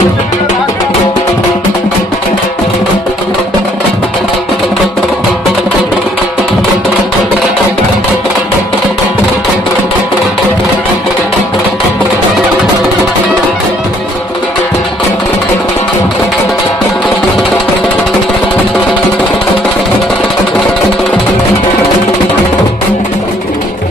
ಧರ್ಮಸ್ಥಳಕ್ಕೆ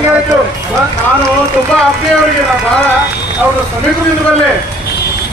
ಹಿಂಗಾಯ್ತು ನಾನು ತುಂಬಾ ಆತ್ಮೀಯವರಿಗೆ ನಾನು ಬಹಳ ಅವರು ಸಮೀಪದಿಂದ ಬಲ್ಲೆ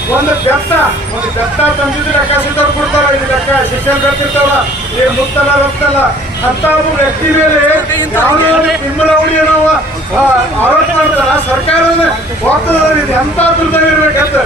ಒಂದು ಬೆತ್ತ ಒಂದು ಬೆತ್ತ ತಂದಿದ್ದು ಲೆಕ್ಕ ಸಿದ್ಧರು ಕೊಡ್ತಾರ. ಇದು ಲೆಕ್ಕ ಶಿಕ್ಷಣ ಬರ್ತಿರ್ತಾವ ಈ ಮುತ್ತಲ್ಲ ರಕ್ತಲ್ಲ ಅಂತ ಒಬ್ಬ ವ್ಯಕ್ತಿ ಮೇಲೆ ತಿಮ್ಮಲವಡಿ ಅನ್ನೋ ಆ, ಆರೋಪ ಮಾಡ್ತಾರ. ಸರ್ಕಾರದ ಹೋಗ್ತದ ಇದು ಎಂತ ದುರ್ದೈವ ಇರ್ಬೇಕಂತ.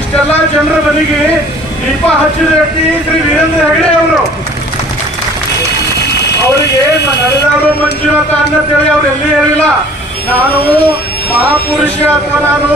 ಇಷ್ಟೆಲ್ಲ ಜನರ ಮನೆಗೆ ದೀಪ ಹಚ್ಚಿದ ವ್ಯಕ್ತಿ ಶ್ರೀ ವೀರೇಂದ್ರ ಹೆಗಡೆ ಅವರು. ಅವರಿಗೆ ಮಂಜುನಾಥ ಅನ್ನತೇಳಿ ಅವ್ರು ಎಲ್ಲಿ ಹೇಳಿಲ್ಲ. ನಾನು ಮಹಾಪುರುಷ ಅಥವಾ ನಾನು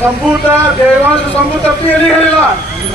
ಸಂಭೂತ, ದೇವಾಂಶ ಸಂಭೂತ ಅಂತ ಎಲ್ಲಿ ಹೇಳಿಲ್ಲ.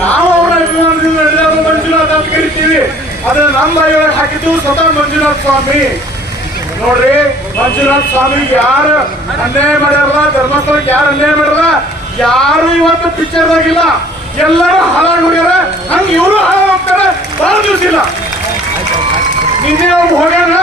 ನಾವು ಅವರ ಅಭಿಮಾನದಿಂದ ನಡೆದವರು ಮಂಜುನಾಥ ಅಂತ ಕರಿತೀವಿ. ಅದನ್ನ ನಮ್ಮ ಬಾಯಿಯೊಳಗೆ ಹಾಕಿದ್ದು ಸ್ವತಃ ಮಂಜುನಾಥ ಸ್ವಾಮಿ. ನೋಡ್ರಿ, ಮಂಜುನಾಥ ಸ್ವಾಮಿ ಯಾರು ಅನ್ಯಾಯ ಮಾಡ್ಯಾರಲ್ಲ, ಧರ್ಮಸ್ಥಳಕ್ಕೆ ಯಾರು ಅನ್ಯಾಯ ಮಾಡ್ಯಾರ ಯಾರು ಇವತ್ತು ಪಿಕ್ಚರ್ದಾಗಿಲ್ಲ ಎಲ್ಲರೂ ಹಾಳಾಗಿ ಹೋಗ್ಯಾರ. ಹಂಗೆ ಇವರು ಹಾಳಾಗ್ತಾರೆ ಬಹಳ ದಿವಸ ಇಲ್ಲ. ನಿನ್ನೆ ಅವ್ರು ಹೋಗ್ಯಾನ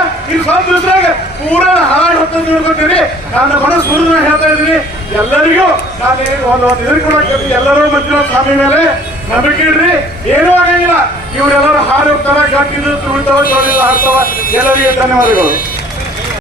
ಸ್ವಲ್ಪ ದಿವಸದಾಗ ಪೂರ ಹಾಡು ಹೊತ್ತ ನೋಡ್ಕೊತೀರಿ ನಾನು ಬಡ ಸುರಿದ ಹೇಳ್ತಾ ಇದ್ದೀನಿ. ಎಲ್ಲರಿಗೂ ನಾನು ಒಂದು ಒಂದು ಇದಕ್ಕೆ ಕೂಡ ಎಲ್ಲರೂ ಮಂದಿರ ಸ್ವಾಮಿ ಮೇಲೆ ನಂಬಿಕೆ ಇಡ್ರಿ. ಏನೂ ಆಗಂಗಿಲ್ಲ. ಇವರೆಲ್ಲರೂ ಹಾಡು ಹೋಗ್ತಾರ ಗಟ್ಟಿದ್ದು ತುಳಿತಾವ ಚೋಳಿಲ್ಲ ಹಾಡ್ತಾವ. ಎಲ್ಲರಿಗೂ ಧನ್ಯವಾದಗಳು.